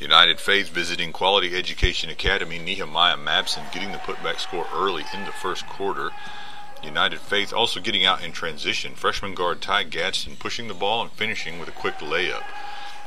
United Faith visiting Quality Education Academy, Nehemiah Mabson getting the putback score early in the first quarter. United Faith also getting out in transition. Freshman guard Ty Gadsden pushing the ball and finishing with a quick layup.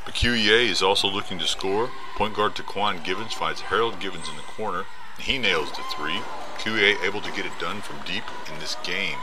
But QEA is also looking to score. Point guard Taquan Givens finds Harold Givens in the corner. He nails the three. QEA able to get it done from deep in this game.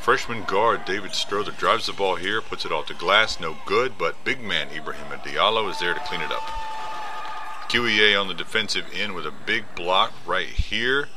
Freshman guard David Strother drives the ball here, puts it off the glass, no good, but big man Ibrahim Diallo is there to clean it up. QEA on the defensive end with a big block right here.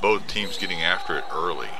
Both teams getting after it early.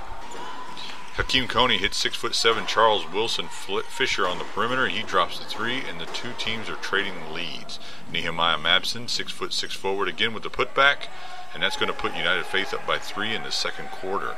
Hakeem Coney hits six foot seven Charles Wilson Fisher on the perimeter. He drops the three, and the two teams are trading leads. Nehemiah Mabson, six foot six forward again with the putback, and that's going to put United Faith up by three in the second quarter.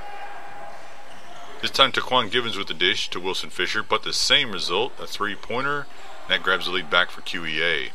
This time Taquan Givens with the dish to Wilson Fisher, but the same result, a three pointer. And that grabs the lead back for QEA.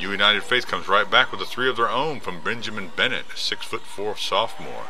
United Faith comes right back with a three of their own from Benjamin Bennett, a six foot four sophomore.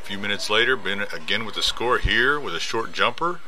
A few minutes later, Bennett again with the score here with a short jumper,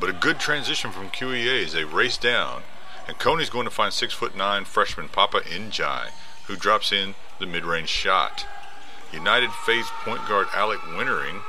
but a good transition from QEA as they race down. And Coney's going to find six foot nine freshman Pape Ndaiye, who drops in the mid-range shot. United Faith point guard Alec Wintering,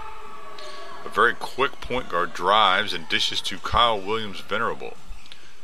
a very quick point guard, drives and dishes to Kyle Williams Venerable,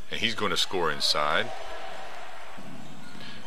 and he's going to score inside.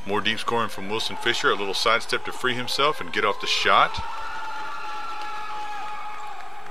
More deep scoring from Wilson Fisher. A little sidestep to free himself and get off the shot.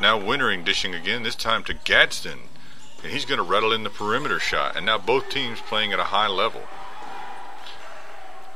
Now Wintering dishing again, this time to Gadsden. And he's going to rattle in the perimeter shot. And now both teams playing at a high level.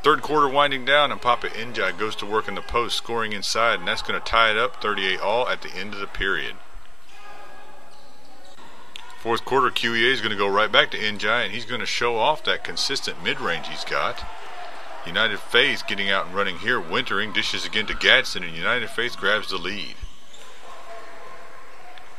Third quarter winding down, and Pape Ndaiye goes to work in the post, scoring inside, and that's going to tie it up 38 all at the end of the period. Fourth quarter, QEA is going to go right back to Ndaiye, and he's going to show off that consistent mid range he's got. United Faith getting out and running here. Wintering dishes again to Gadsden, and United Faith grabs the lead.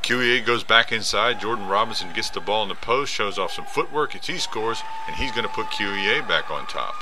QEA goes back inside. Jordon Robinson gets the ball in the post, shows off some footwork as he scores, and he's going to put QEA back on top.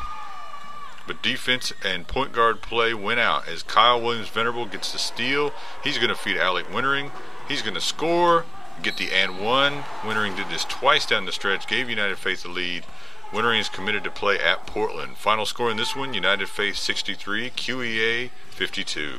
But defense and point guard play went out as Kyle Williams Venerable gets the steal. He's going to feed Alec Wintering. He's going to score, get the and one. Wintering did this twice down the stretch, gave United Faith the lead. Wintering is committed to play at Portland. Final score in this one United Faith 63, QEA 52.